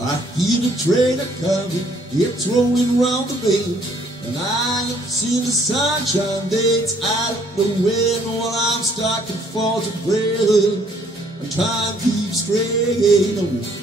I hear the train coming, it's rolling round the bend. And I have seen the sunshine dates out of the wind while I'm stuck in for the breath. And time keeps straying away.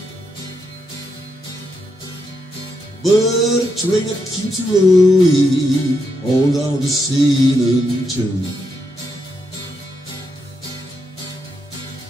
But a train keeps rolling all down the ceiling too.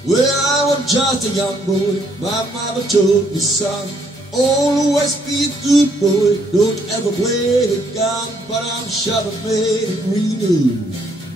Well, I was just a young boy. My mother told me, son, always be a good boy. Don't ever play a gun, but I'm sure I made it real.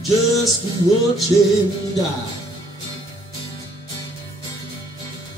Just to watch him die.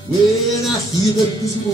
When I hear that whistle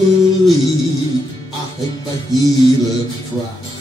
I hang my and cry.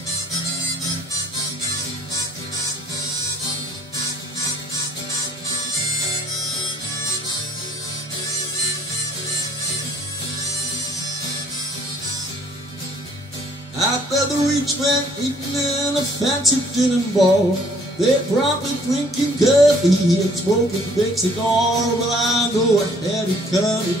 Out there the rich man eating in a fancy dinner ball. They're probably drinking coffee and smoking big cigar. Well, I know I had it coming.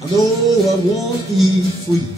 I know I want to be free.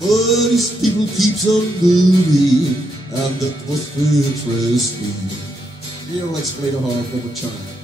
But these people keeps on moving, and that was. Here, let's play the harp one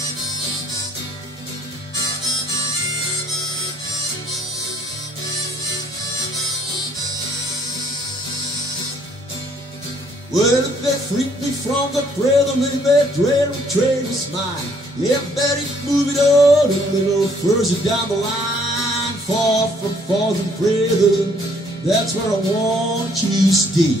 Well, if they freed me from the prison in that dread trade was mine. Yeah, better move it on a little further down the line, far from Folsom Prison. That's where I want you to stay.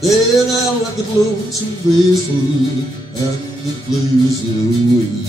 Then I'll let the lonesome whistle and the blues away.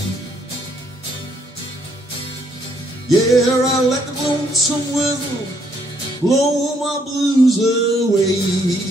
Yeah, I'll let the lonesome whistle blow my blues away.